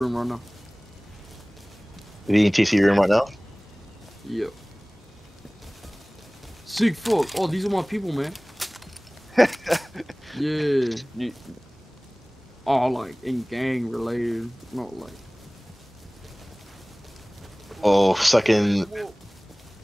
room right now. The TC room right now. Yep. Sick fuck. Oh, these are my people, man. yeah. You- Oh, like in gang related, not like. Oh, fucking.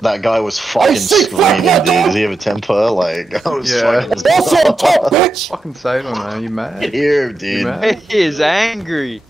That guy was fucking see, fuck screaming, yeah, dude. Does he have a temper? Like, I was Yeah. fucking. That's on top, bitch! Fucking say one, man. You mad? can hear him, dude. mad? He is angry.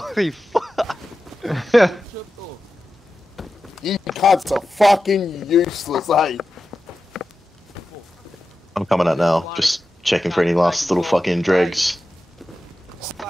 Holy fuck. You cunts are fucking useless, eh? I'm coming out now. Just checking for any last little fucking dregs.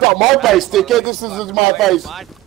Not my base, dickhead. This is my base.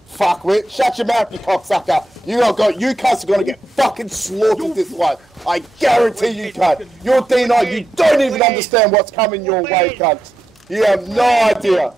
Fuckwit. Shut your mouth, you cocksucker. You are go. You cunts are gonna get fucking slaughtered this way. I guarantee you, cunt. You're D9. You don't even understand what's coming your way, cunts. You have no idea.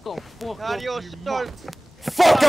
Fuck